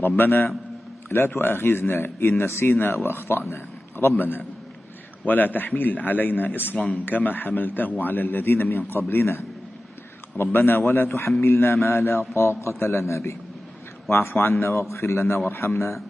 ربنا لا تؤاخذنا إن نسينا وأخطأنا. ربنا ولا تحمل علينا اصرا كما حملته على الذين من قبلنا. ربنا ولا تحملنا ما لا طاقة لنا به. واعف عنا واغفر لنا وارحمنا.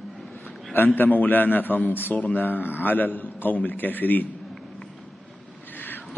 أنت مولانا فانصرنا على القوم الكافرين.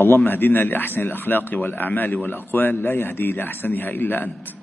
اللهم اهدنا لأحسن الأخلاق والأعمال والأقوال. لا يهدي لأحسنها إلا أنت.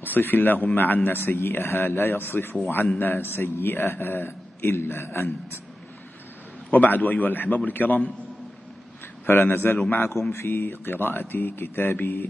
واصرف اللهم عنا سيئها لا يصرف عنا سيئها إلا أنت. وبعد أيها الأحباب الكرام فلا نزال معكم في قراءة كتاب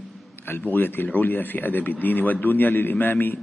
البغية العليا في أدب الدين والدنيا للإمام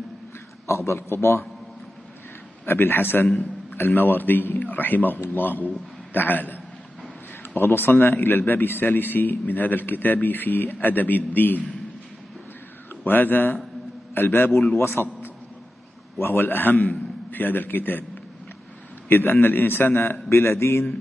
اغضى القضاه أبي الحسن الموردي رحمه الله تعالى. وقد وصلنا إلى الباب الثالث من هذا الكتاب في أدب الدين. وهذا الباب الوسط وهو الأهم في هذا الكتاب إذ أن الإنسان بلا دين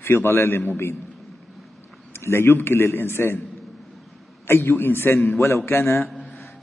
في ضلال مبين. لا يمكن للإنسان أي إنسان ولو كان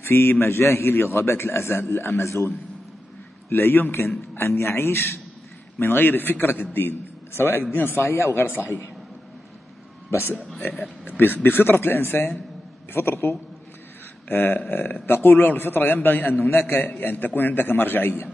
في مجاهل غابات الأمازون لا يمكن أن يعيش من غير فكرة الدين سواء الدين صحيح أو غير صحيح. بس بفطرة الإنسان بفطرته تقول له الفطرة ينبغي أن هناك أن تكون عندك مرجعية.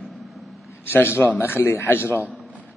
شجرة نخلة حجرة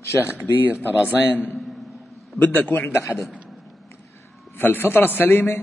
شيخ كبير طرزين بدك يكون عندك حدا فالفطرة السليمة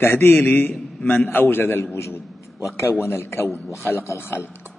تهديه لمن أوجد الوجود وكون الكون وخلق الخلق.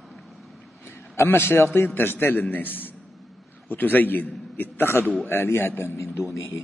أما الشياطين تجتال الناس وتزين اتخذوا آلهة من دونه.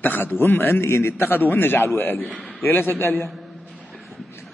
اتخذوا هم يعني اتخذوا هن جعلوا آلهة. هي ليست آلهة.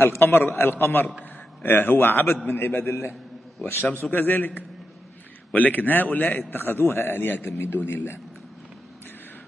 القمر القمر آه، هو عبد من عباد الله والشمس كذلك. ولكن هؤلاء اتخذوها آلهة من دون الله.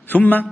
ثم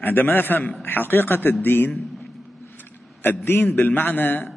عندما نفهم حقيقة الدين الدين بالمعنى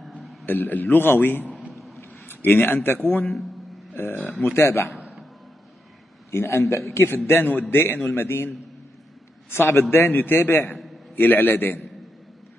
اللغوي يعني أن تكون آه، متابع. يعني أن كيف الدان والدائن والمدين؟ صعب الدان يتابع العلادين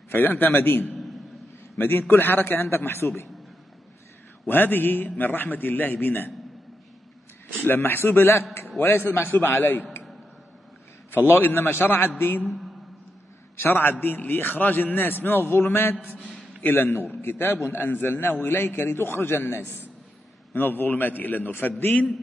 فإذا أنت مدين مدينة كل حركة عندك محسوبة. وهذه من رحمة الله بنا. لما محسوبة لك وليست محسوبة عليك. فالله إنما شرع الدين شرع الدين لإخراج الناس من الظلمات إلى النور. كتاب أنزلناه إليك لتخرج الناس من الظلمات إلى النور. فالدين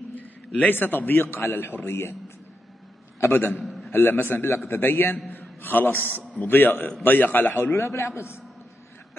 ليس تضييق على الحريات. أبدا. هلا مثلا بيقول لك تدين خلص ضيق على حوله. لا بالعكس.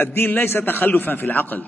الدين ليس تخلفا في العقل.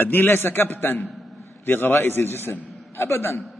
الدين ليس كبتا لغرائز الجسم. ابدا.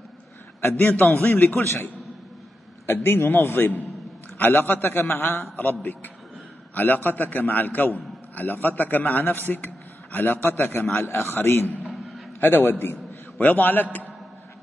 الدين تنظيم لكل شيء. الدين ينظم علاقتك مع ربك علاقتك مع الكون علاقتك مع نفسك علاقتك مع الآخرين. هذا هو الدين. ويضع لك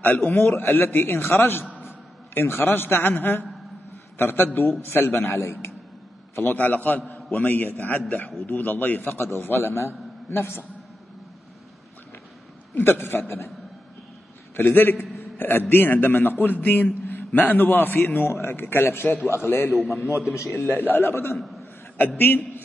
الأمور التي إن خرجت إن خرجت عنها ترتد سلبا عليك. فالله تعالى قال ومن يتعدى حدود الله فقد ظلم نفسه. انت بتدفع الثمن. فلذلك الدين عندما نقول الدين ما انه بقى في انه كلبشات واغلال وممنوع تمشي الا لا لا ابدا. الدين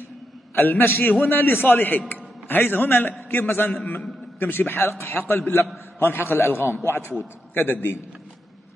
المشي هنا لصالحك. هي هنا كيف مثلا تمشي بحلق حقل بيقول لك هون حقل الألغام اوعى تفوت. كذا الدين.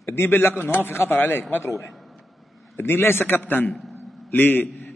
الدين بيقول لك إنه هون في خطر عليك ما تروح. الدين ليس كابتن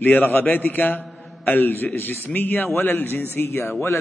لرغباتك الجسمية ولا الجنسية ولا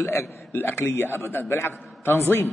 الأكلية أبدا. بالعكس تنظيم.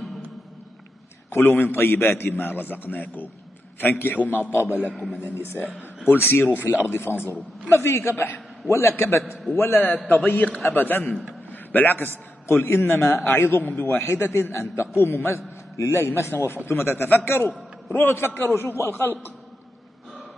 كلوا من طيبات ما رزقناكم. فانكحوا ما طاب لكم من النساء. قل سيروا في الأرض فانظروا. ما في كبح ولا كبت ولا تضيق أبدا. بالعكس قل إنما أعظكم بواحدة أن تقوموا لله مثنى ثم تتفكروا. روحوا تفكروا شوفوا الخلق.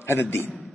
هذا الدين.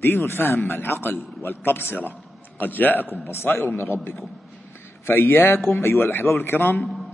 دين الفهم العقل والتبصرة قد جاءكم بصائر من ربكم. فإياكم أيها الأحباب الكرام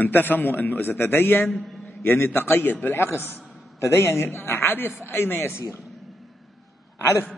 أن تفهموا أنه إذا تدين يعني تقيد بالعكس. تدين يعني عرف أين يسير. عرف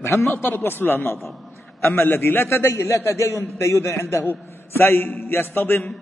بهالنقطة بتوصل لهالنقطة أما الذي لا تدين لا تدين تدين عنده سيصطدم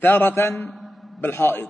تارة بالحائط.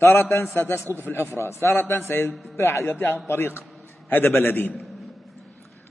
تارة ستسقط في الحفرة. تارة سيضيع عن الطريق هذا بلدين.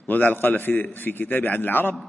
الله تعالى قال في, في كتابه عن العرب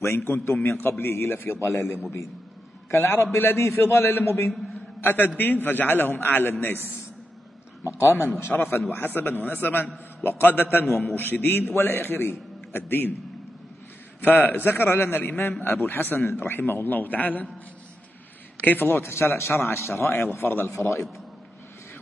وإن كنتم من قبله لفي ضلال مبين. كان العرب بلادين في ضلال مبين. أتى الدين فجعلهم أعلى الناس مقاما وشرفا وحسبا ونسبا وقادة ومرشدين ولا آخره الدين. فذكر لنا الإمام أبو الحسن رحمه الله تعالى كيف الله شرع الشرائع وفرض الفرائض.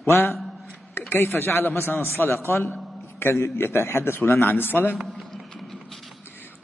وكيف جعل مثلا الصلاة؟ قال كان يتحدث لنا عن الصلاة.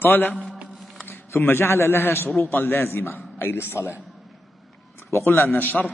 قال ثم جعل لها شروطا لازمة أي للصلاة. وقلنا أن الشرط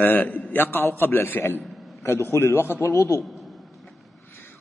آه، يقع قبل الفعل كدخول الوقت والوضوء.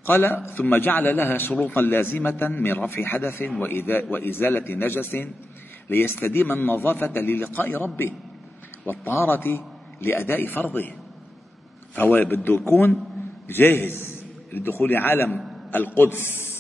قال ثم جعل لها شروطا لازمة من رفع حدث وإزالة نجس ليستديم النظافة للقاء ربه والطهارة لأداء فرضه. فهو بده يكون جاهز. لدخول عالم القدس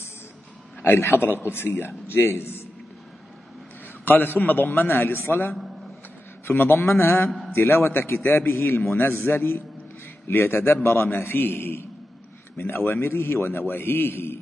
أي الحضرة القدسية. جاهز. قال ثم ضمنها للصلاة ثم ضمنها تلاوة كتابه المنزل ليتدبر ما فيه من أوامره ونواهيه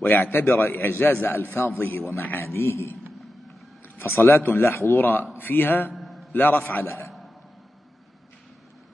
ويعتبر إعجاز ألفاظه ومعانيه. فصلاة لا حضور فيها لا رفع لها.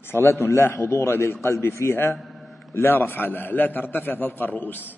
صلاة لا حضور للقلب فيها لا رفع لها لا ترتفع فوق الرؤوس.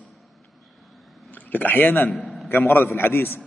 لك أحيانا كما ورد في الحديث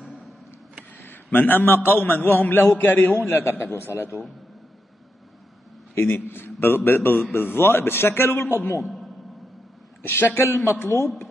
من أما قوما وهم له كارهون لا ترتفع صلاتهم. يعني بالشكل وبالمضمون الشكل المطلوب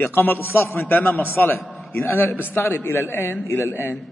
إقامة الصف من تمام الصلاة. يعني أنا بستغرب إلى الآن إلى الآن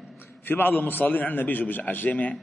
في بعض المصلين عندنا بيجوا على الجامع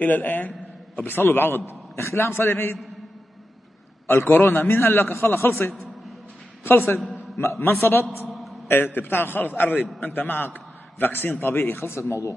إلى الآن بيصلوا بعض أخي لا عم صلي بعيد. الكورونا مين قال لك خلص خلصت. خلصت. ما انصبت إيه بتاع خلص قرب. أنت معك فاكسين طبيعي. خلص الموضوع.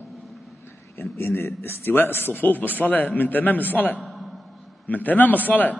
يعني, يعني استواء الصفوف بالصلاة من تمام الصلاة. من تمام الصلاة.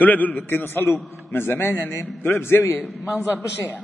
كل بيقول كانوا يصلوا من زمان يعني. كل بزاوية. منظر بشع.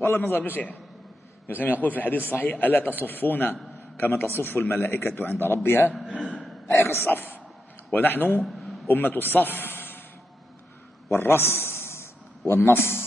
والله منظر بشع. مثلا يقول في الحديث الصحيح ألا تصفون كما تصف الملائكة عند ربها؟ هيك الصف. ونحن أمة الصف. والرص والنص.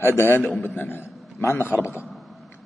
هذا هذا أمتنا ما عندنا خربطة.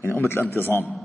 يعني أمة الانتظام.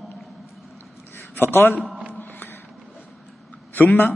فقال ثم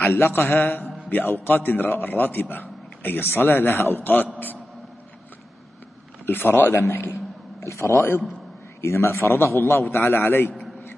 علقها بأوقات راتبة. أي الصلاة لها أوقات. الفرائض عم نحكي. الفرائض يعني فرضه الله تعالى عليك.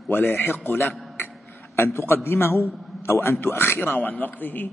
ولا يحق لك أن تقدمه أو أن تؤخره عن وقته.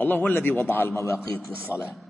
الله هو الذي وضع المواقيت للصلاة.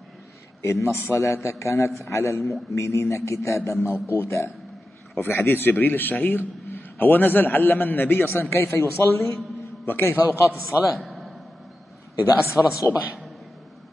إن الصلاة كانت على المؤمنين كتابا موقوتا. وفي حديث جبريل الشهير هو نزل علم النبي صلى الله عليه وسلم كيف يصلي وكيف أوقات الصلاة. إذا أسفر الصبح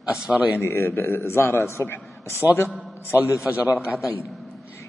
أسفر يعني ظهر الصبح الصادق صلي الفجر ركعتين.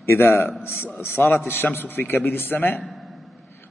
إذا صارت الشمس في كبد السماء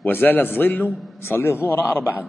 وزال الظل صلي الظهر أربعا.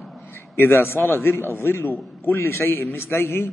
إذا صار ظل ظل كل شيء مثليه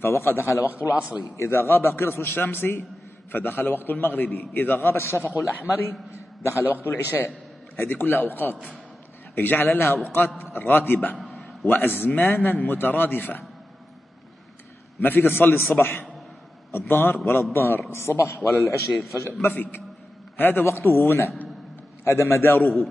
فوقد دخل وقت العصر. إذا غاب قرص الشمس فدخل وقت المغرب. إذا غاب الشفق الأحمر دخل وقت العشاء. هذه كلها أوقات. أي جعل لها أوقات راتبة وأزمانا مترادفة. ما فيك تصلي الصبح الظهر ولا الظهر الصبح ولا العشاء الفجر. ما فيك. هذا وقته هنا. هذا مداره.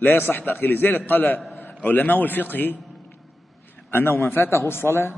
لا يصح تأخير لذلك قال علماء الفقه أنه من فاته الصلاة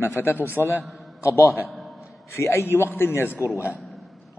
من فاتته الصلاة قضاها في أي وقت يذكرها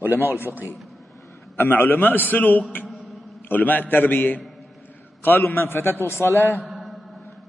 علماء الفقه. أما علماء السلوك علماء التربية قالوا من فاتته الصلاة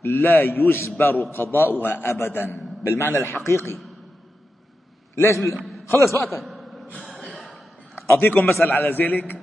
لا يجبر قضاؤها أبدا بالمعنى الحقيقي. ليش؟ خلص وقتها. أعطيكم مثل على ذلك.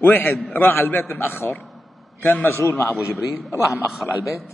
واحد راح على البيت مأخر كان مشغول مع أبو جبريل راح مأخر على البيت.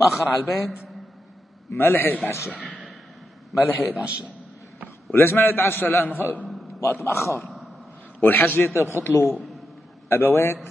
مأخر على البيت ما لحق يتعشى. ما لحق يتعشى. وليش ما يتعشى لأنه وقت مأخر. والحج بخط له أبوات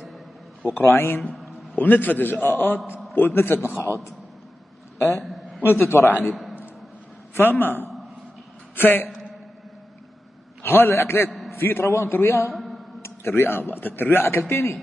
وقراعين ونتفة اوقات ونتفة نقعات إيه ونتفة ورق عنب. فما ف هاي الأكلات في تروان ترويها ترويها وقت الترويها اكل تاني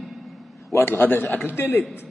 وقت الغداء اكل ثالث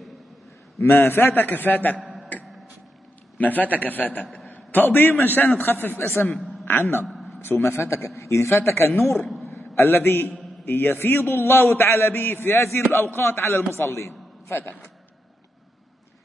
ما فاتك فاتك. ما فاتك فاتك. تقضيه مشان تخفف اسم عنك. سو ما فاتك. يعني فاتك النور الذي يفيض الله تعالى به في هذه الأوقات على المصلين. فاتك.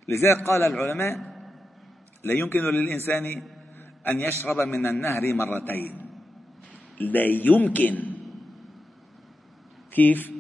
لذلك قال العلماء لا يمكن للإنسان أن يشرب من النهر مرتين. لا يمكن. كيف؟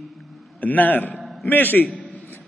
النهر. ماشي.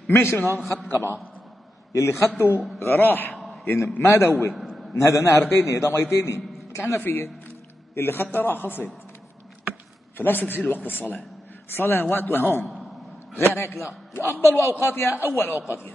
ماشي من هون خط قبعة يلي خطه راح. يعني ما دوي هذا نهر تاني هذا مي تاني طلعنا فيه اللي خطه راح خلصت فنفس الشيء وقت الصلاة. صلاة وقتها هون غير هيك لا. وأفضل أوقاتها أول أوقاتها.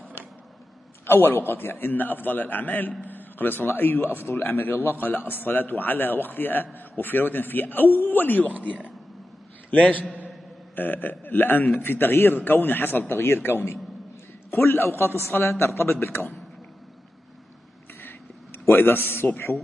أول أوقاتها. إن أفضل الأعمال. قال صلى الله أي أفضل الأعمال إلى الله؟ قال الصلاة على وقتها وفي رواية في أول وقتها. ليش؟ آه، آه، لأن في تغيير كوني حصل تغيير كوني. كل أوقات الصلاة ترتبط بالكون. وإذا الصبح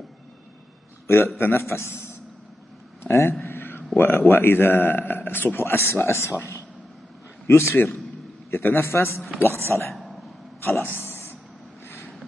وإذا تنفس أه؟ وإذا الصبح أسفر أسفر يسفر يتنفس وقت صلاة خلاص.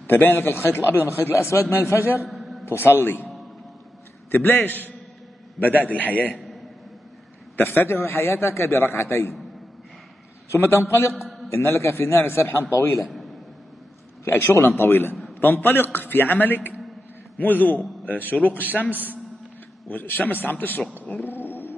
تبين لك الخيط الأبيض من الخيط الأسود من الفجر؟ تصلي. تبليش. بدأت الحياة. تفتتح حياتك بركعتين. ثم تنطلق. إن لك في النار سبحا طويلة في شغلا طويلة تنطلق في عملك منذ شروق الشمس والشمس عم تشرق.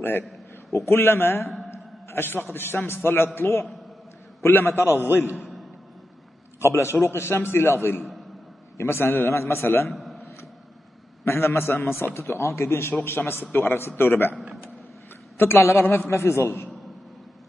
هيك. وكلما أشرقت الشمس طلعت طلوع كلما ترى الظل قبل شروق الشمس إلى ظل. يعني مثلا مثلا نحن مثلا من صلت هون كاتبين شروق الشمس 6 وربع 6 وربع تطلع لبرا ما في ظل.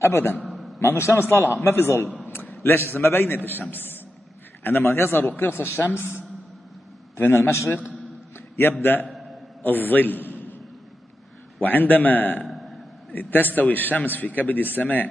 ابدا. مع إنه الشمس طالعة ما في ظل. ليش؟ ما بينت الشمس. عندما يظهر قرص الشمس من المشرق يبدأ الظل. وعندما تستوي الشمس في كبد السماء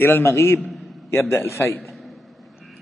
إلى المغيب يبدأ الفيء.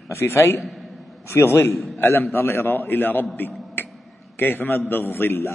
ما في فيء؟ وفي ظل. ألم تر إلى ربك؟ كيف مد الظل؟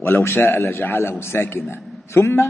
ولو شاء لجعله ساكنا. ثم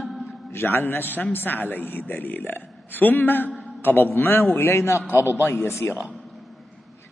جعلنا الشمس عليه دليلا. ثم قبضناه إلينا قبضا يسيرا.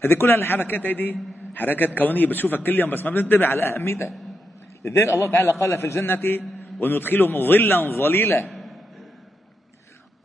هذه كلها الحركات هذه حركات كونية بتشوفها كل يوم بس ما بتنتبه على أهميتها. لذلك الله تعالى قال في الجنة وندخلهم ظلا ظليلا.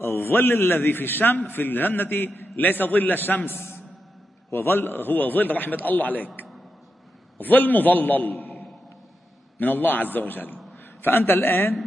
الظل الذي في الشم في الجنة ليس ظل الشمس هو ظل هو ظل رحمة الله عليك. ظل مظلل من الله عز وجل. فأنت الآن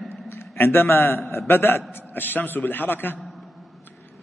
عندما بدأت الشمس بالحركة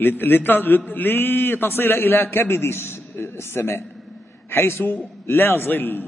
لتصل إلى كبد السماء حيث لا ظل.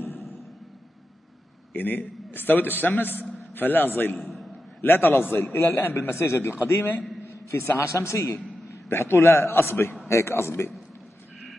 يعني استوت الشمس فلا ظل لا ترى الظل. إلى الآن بالمساجد القديمة في ساعة شمسية بحطوا لها أصبة هيك أصبة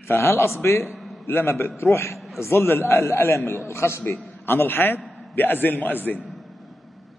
فهالأصبة لما بتروح ظل القلم الخشبة عن الحيط بيأذن المؤذن.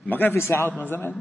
ما كان في ساعات من زمان.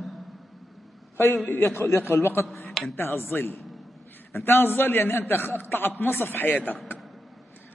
فيدخل يدخل الوقت انتهى الظل. انتهى الظل يعني أنت قطعت نصف حياتك.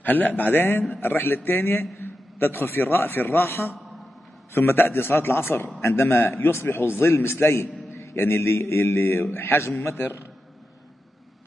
هلا بعدين الرحلة الثانية تدخل في في الراحة ثم تأتي صلاة العصر عندما يصبح الظل مثليه يعني اللي اللي حجمه متر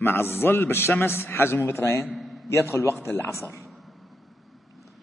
مع الظل بالشمس حجمه مترين يدخل وقت العصر.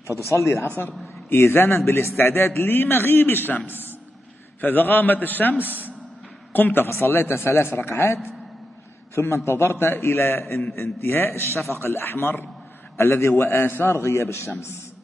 فتصلي العصر إذانا بالاستعداد لمغيب الشمس. فإذا غامت الشمس قمت فصليت ثلاث ركعات ثم انتظرت إلى انتهاء الشفق الأحمر الذي هو آثار غياب الشمس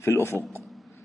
في الأفق.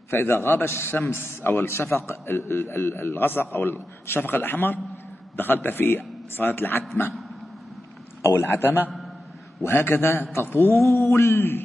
فإذا غاب الشمس أو الشفق الغسق أو الشفق الأحمر دخلت في صلاة العتمة أو العتمة وهكذا تطول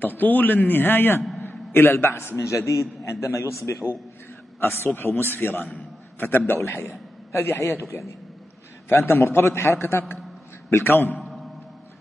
تطول النهاية إلى البعث من جديد عندما يصبح الصبح مسفرا فتبدأ الحياة. هذه حياتك يعني. فأنت مرتبط حركتك بالكون.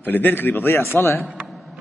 فلذلك اللي بيضيع صلاة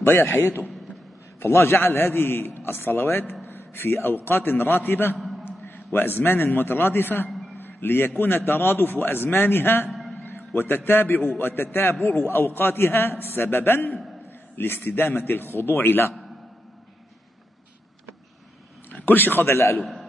ضيع حياته. فالله جعل هذه الصلوات في أوقات راتبة وأزمان مترادفة ليكون ترادف أزمانها وتتابع وتتابع أوقاتها سببا لاستدامة الخضوع له. كل شيء خاضع له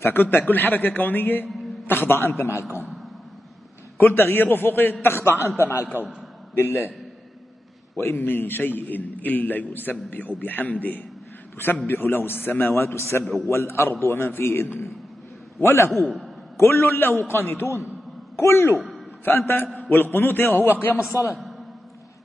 فكنت كل حركة كونية تخضع أنت مع الكون. كل تغيير أفقي تخضع أنت مع الكون. لله وإن من شيء إلا يسبح بحمده. تسبح له السماوات السبع والأرض ومن فيهن. وله كل له قانتون. كله. فأنت والقنوت هو قيام الصلاة.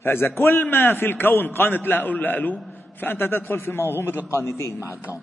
فإذا كل ما في الكون قانت له له فأنت تدخل في منظومة القانتين مع الكون.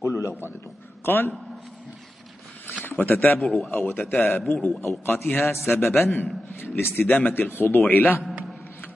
كل له قانتون. قال وتتابع أو تتابع أوقاتها سببا لاستدامة الخضوع له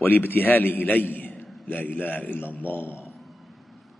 والابتهال إليه. لا إله إلا الله.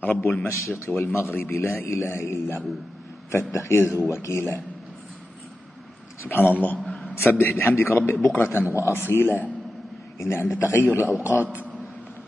رب المشرق والمغرب لا إله إلا هو. فاتخذه وكيلا. سبحان الله. سبح بحمدك رب بكرة وأصيلا. إن عند تغير الأوقات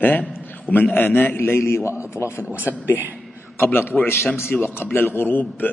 إيه؟ ومن آناء الليل وأطراف وسبح قبل طلوع الشمس وقبل الغروب.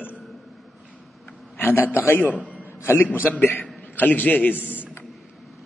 هذا التغير. خليك مسبح. خليك جاهز.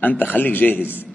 أنت خليك جاهز.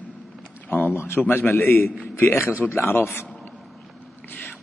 سبحان الله. شوف ما أجمل الآية في آخر سورة الأعراف.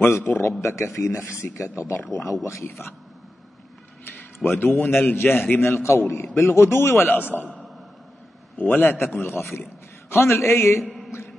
واذكر ربك في نفسك تضرعا وخيفة. ودون الجهر من القول بالغدو والأصال. ولا تكن الغافلين. هون الآية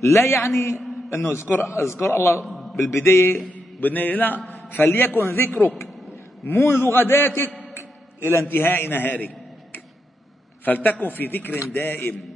لا يعني أنه اذكر, اذكر الله بالبداية بالنهاية لا. فليكن ذكرك منذ غداتك إلى انتهاء نهارك. فلتكن في ذكر دائم.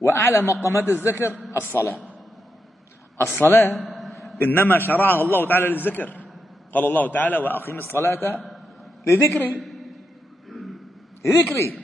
وأعلى مقامات الذكر الصلاة. الصلاة إنما شرعها الله تعالى للذكر. قال الله تعالى وأقم الصلاة لذكري. لذكري.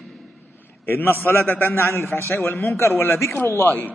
إن الصلاة تنهى عن الفحشاء والمنكر ولذكر الله.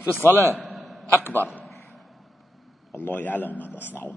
في الصلاة أكبر. الله يعلم ما تصنعون.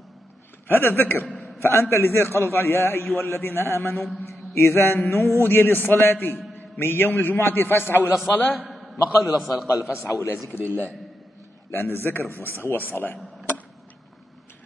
هذا الذكر. فأنت لذلك قال تعالى يا أيها الذين آمنوا إذا نودي للصلاة من يوم الجمعة فاسعوا إلى الصلاة. ما قال إلى الصلاة قال فاسعوا إلى ذكر الله. لأن الذكر هو الصلاة.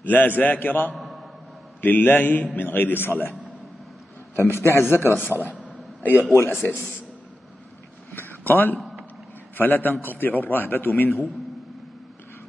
لا ذاكر لله من غير صلاة. فمفتاح الذكر الصلاة. هو الأساس. قال فلا تنقطع الرهبة منه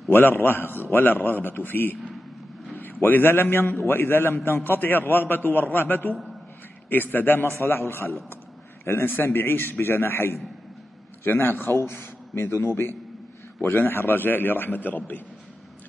ولا الرهغ ولا الرغبة فيه. وإذا لم ين وإذا لم تنقطع الرغبة والرهبة استدام صلاح الخلق. الإنسان بيعيش بجناحين. جناح الخوف من ذنوبه وجناح الرجاء لرحمة ربه.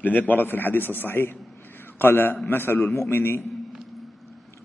لذلك ورد في الحديث الصحيح قال مثل المؤمن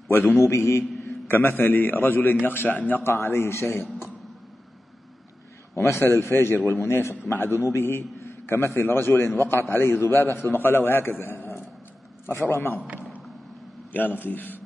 وذنوبه كمثل رجل يخشى أن يقع عليه شاهق. ومثل الفاجر والمنافق مع ذنوبه كمثل رجل وقعت عليه ذبابة ثم قال له هكذا. ما فرق معه. يا لطيف.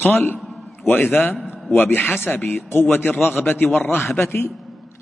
قال وإذا وبحسب قوة الرغبة والرهبة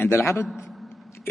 عند العبد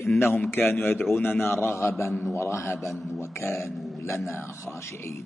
إنهم كانوا يدعوننا رغبا ورهبا وكانوا لنا خاشعين.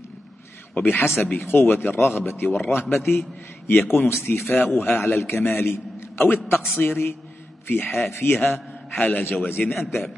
وبحسب قوة الرغبة والرهبة يكون استيفاؤها على الكمال أو التقصير في فيها حال الجواز يعني أنت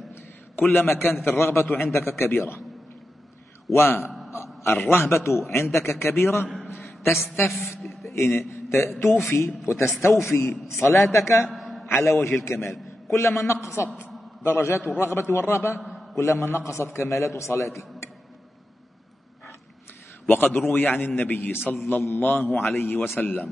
كلما كانت الرغبة عندك كبيرة والرهبة عندك كبيرة تستف يعني توفي وتستوفي صلاتك على وجه الكمال. كلما نقصت درجات الرغبة والرهبة كلما نقصت كمالات صلاتك. وقد روي عن النبي صلى الله عليه وسلم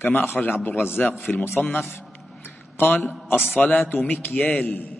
كما أخرج عبد الرزاق في المصنف قال الصلاة مكيال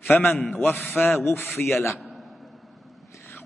فمن وفى وفي له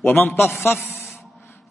ومن طفف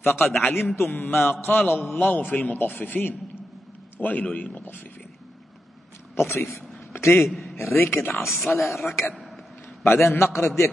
فقد علمتم ما قال الله في المطففين. ويل للمطففين. تطفيف. بتلاقي الركض على الصلاة ركض بعدين نقرة ديك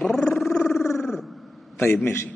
طيب ماشي.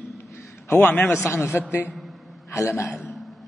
هو عم يعمل صحن الفتة على مهل.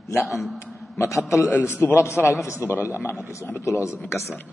لا أنت ما تحط السنوبرات بسرعة. ما في سنوبر لا ما عم بده مكسر.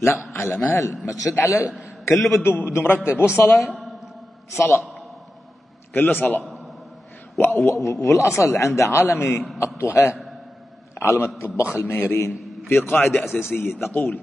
لا على مهل. ما تشد على كله بده بده مرتب. والصلاة؟ صلاة. كله صلاة. والأصل عند عالم الطهاة عالم الطباخ الماهرين في قاعدة أساسية تقول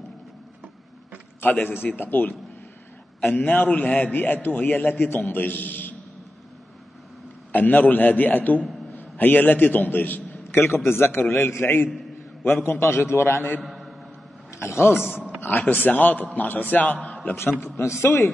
قاعدة أساسية تقول النار الهادئة هي التي تنضج. النار الهادئة هي التي تنضج. كلكم تتذكروا ليلة العيد وين بكون طنجة الورق عنب؟ الغاز 10 ساعات 12 ساعة لو مشان تستوي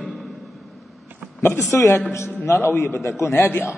ما بتستوي هيك نار قوية بدها تكون هادئة.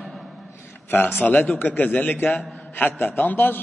فصلاتك كذلك حتى تنضج.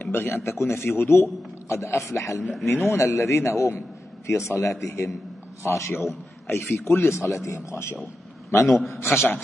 ينبغي أن تكون في هدوء. قد أفلح المؤمنون الذين هم في صلاتهم خاشعون. أي في كل صلاتهم خاشعون. مع أنه خشع.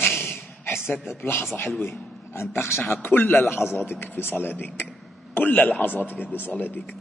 حسيت بلحظة حلوة. أن تخشع كل لحظاتك في صلاتك. كل لحظاتك في صلاتك.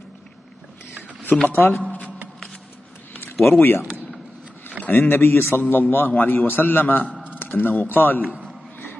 ثم قال وروي عن النبي صلى الله عليه وسلم أنه قال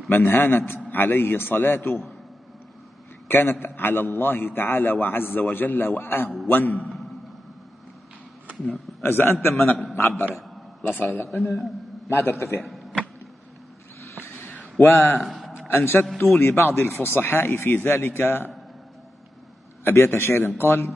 من هانت عليه صلاته كانت على الله تعالى وعز وجل وأهون. إذا أنت منك معبره لا صلاة. أنا ما ترتفع وأنشدت لبعض الفصحاء في ذلك أبيات شعر قال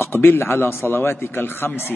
أقبل على صلواتك الخمس.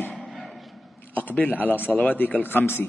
أقبل على صلواتك الخمس.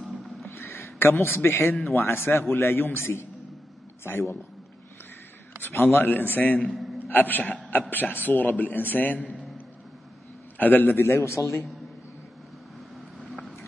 كمصبح وعساه لا يمسي. صحيح والله. سبحان الله الإنسان أبشع أبشع صورة بالإنسان. هذا الذي لا يصلي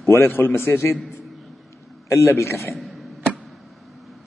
ولا يدخل المساجد إلا بالكفن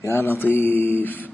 يا لطيف.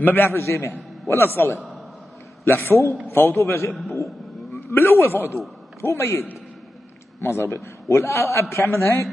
ما بيعرف الجامع ولا صلاة لفوه فوتوه بالقوة فقدوه هو ميت. منظر والأبشع من هيك.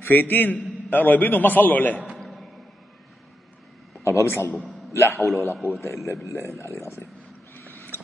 فايتين قريبين وما صلوا عليه. قال ما بيصلوا. لا حول ولا قوة إلا بالله العلي العظيم.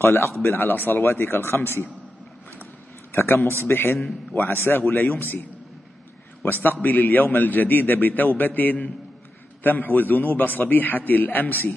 قال أقبل على صلواتك الخمس. فكم مصبح وعساه لا يمسي. واستقبل اليوم الجديد بتوبة تمحو ذنوب صبيحة الأمس.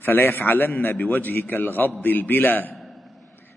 فلا يفعلن بوجهك الغض البلا.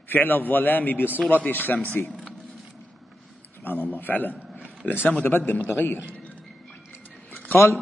فعل الظلام بصورة الشمس. سبحان الله فعلا. الإنسان متبدل متغير. قال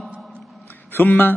ثم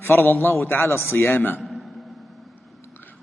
فرض الله تعالى الصيام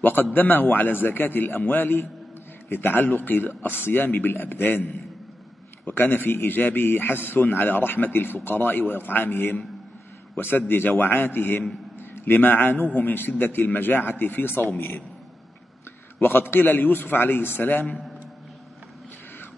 وقدمه على زكاة الأموال لتعلق الصيام بالأبدان وكان في إيجابه حث على رحمة الفقراء وإطعامهم وسد جوعاتهم لما عانوه من شدة المجاعة في صومهم. وقد قيل ليوسف عليه السلام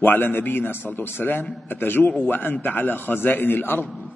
وعلى نبينا صلى الله عليه وسلم أتجوع وأنت على خزائن الأرض؟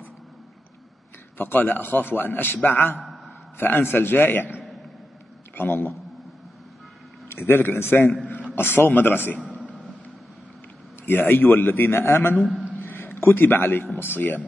فقال أخاف أن أشبع فأنسى الجائع. سبحان الله. لذلك الإنسان الصوم مدرسة. يا أيها الذين آمنوا كتب عليكم الصيام.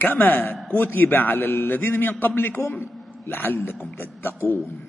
كما كتب على الذين من قبلكم لعلكم تتقون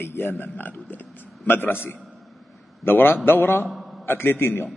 أياما معدودات. مدرسة. دورة دورة 30 يوم.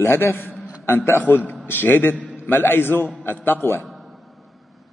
الهدف أن تأخذ شهادة ما الأيزو التقوى.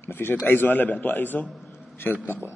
ما في شهادة أيزو هلا بيعطوها أيزو شهادة التقوى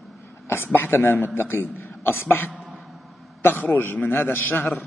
أصبحت من المتقين. أصبحت تخرج من هذا الشهر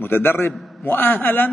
متدرب مؤهلا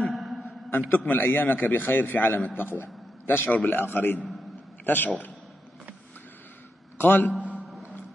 أن تكمل أيامك بخير في عالم التقوى. تشعر بالآخرين. تشعر. قال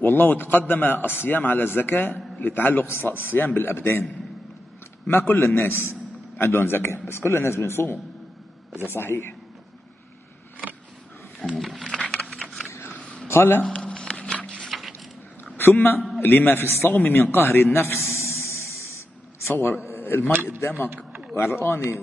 والله تقدم الصيام على الزكاة لتعلق الصيام بالأبدان. ما كل الناس عندهم زكاة بس كل الناس بيصوموا. هذا صحيح. قال ثم لما في الصوم من قهر النفس. صور المي قدامك غرقانة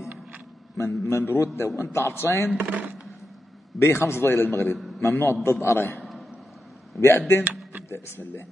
من من برودة وأنت عطشان بخمس دقائق للمغرب ممنوع ضد قراه بيقدم بسم الله.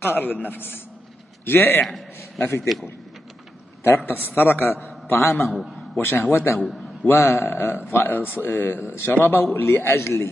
قهر للنفس جائع ما فيك تاكل. ترك ترك طعامه وشهوته وشرابه لأجلي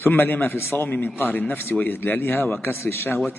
ثم لما في الصوم من قهر النفس وإذلالها وكسر الشهوة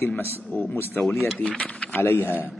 المستولية عليها.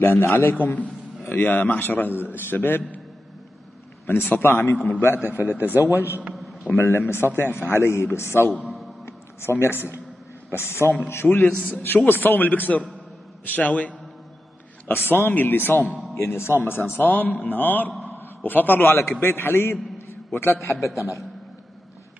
لأن عليكم يا معشر الشباب من استطاع منكم الباءة فليتزوج ومن لم يستطع فعليه بالصوم. الصوم يكسر. بس الصوم شو شو الصوم اللي بيكسر؟ الشهوة. الصام اللي صام. يعني صام مثلا صام نهار وفطر له على كباية حليب وثلاث حبات تمر.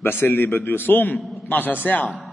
بس اللي بده يصوم 12 ساعة.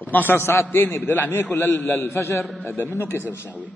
و12 ساعة الثانية بده عم ياكل للفجر. هذا منه كسر الشهوة؟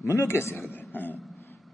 منه كسر هذا؟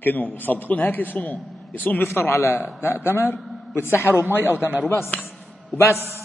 كانوا يصدقون هيك يصوموا. يصوموا يفطروا على تمر ويتسحروا مي أو تمر وبس. وبس.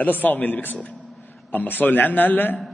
هذا الصوم اللي بيكسر. أما الصوم اللي عندنا هلأ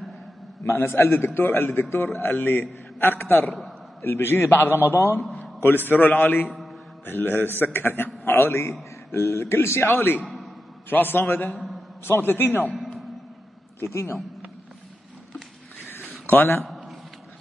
ما أنا سالت الدكتور قال لي الدكتور قال لي أكثر اللي بيجيني بعد رمضان كوليسترول عالي السكري عالي كل شيء عالي. شو هالصوم هذا؟ صوم 30 يوم. 30 يوم. قال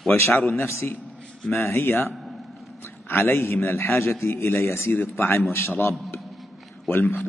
وإشعار النفس ما هي عليه من الحاجة إلى يسير الطعام والشراب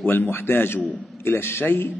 والمحتاج إلى الشيء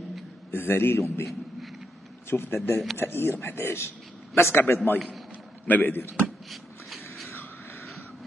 ذليل به. شوف فقير محتاج. بس كبيت مي ما بيقدر.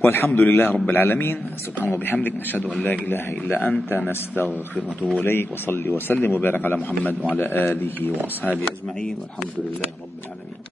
والحمد لله رب العالمين. سبحانه وبحمدك نشهد أن لا إله إلا أنت نستغفر ونتوب إليك وصلي وسلم وبارك على محمد وعلى آله وأصحابه أجمعين والحمد لله رب العالمين.